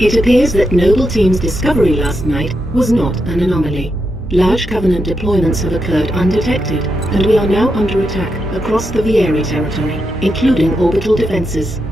It appears that Noble Team's discovery last night was not an anomaly. Large Covenant deployments have occurred undetected, and we are now under attack across the Viery territory, including orbital defenses.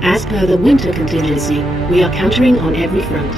As per the winter contingency, we are countering on every front.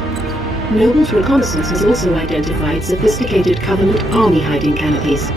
Noble's reconnaissance has also identified sophisticated Covenant army hiding canopies,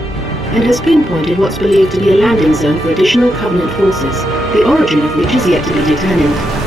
and has pinpointed what's believed to be a landing zone for additional Covenant forces, the origin of which is yet to be determined.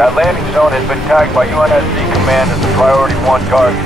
That landing zone has been tagged by UNSC Command as a Priority 1 target.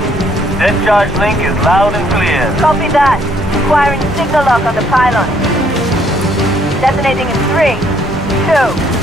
Discharge link is loud and clear. Copy that. Acquiring signal lock on the pylon. Detonating in three, two,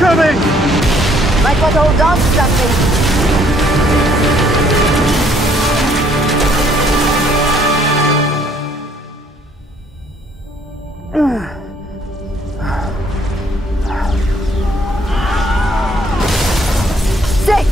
Incoming! Might want to hold on to something. Six!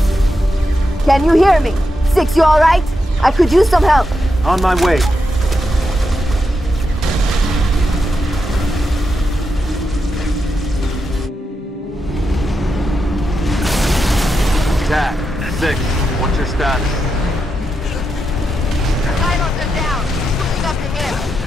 Can you hear me? Six, you alright? I could use some help. On my way. Tag, 6, what's your status? Pylons are down. Pushing up the hill.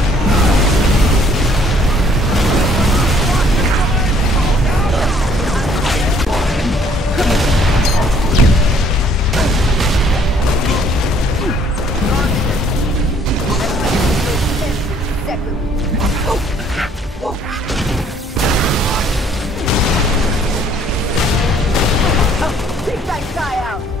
Out.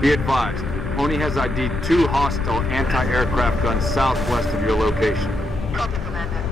Be advised, ONI has ID'd two hostile anti-aircraft guns southwest of your location. Copy, Commander.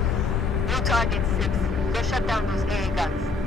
New target six. Go shut down those AA guns.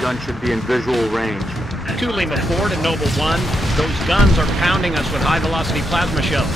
Gun should be in visual range. Two Lima 4 to Noble 1. Those guns are pounding us with high-velocity plasma shells.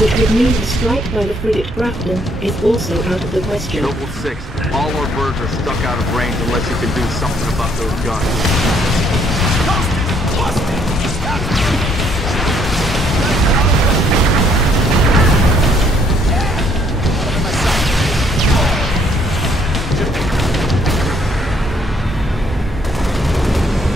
Which would mean a strike by the frigate Grafton is also out of the question. Noble 6, all our birds are stuck out of range unless you can do something about those guns.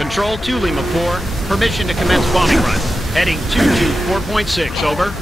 Control 2 Lima 4. Permission to commence bombing run. Heading 224.6, over.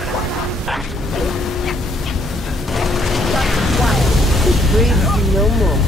Breathe you no more.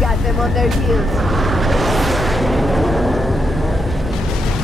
Got them on their heels.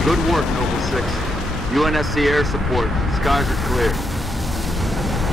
Good work, Noble 6. UNSC air support. Skies are clear.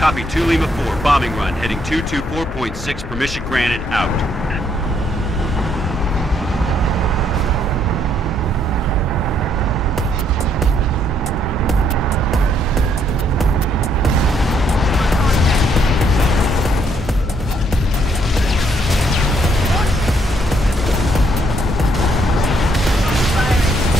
Copy 2 Lima 4, bombing run, heading 224.6, permission granted, out.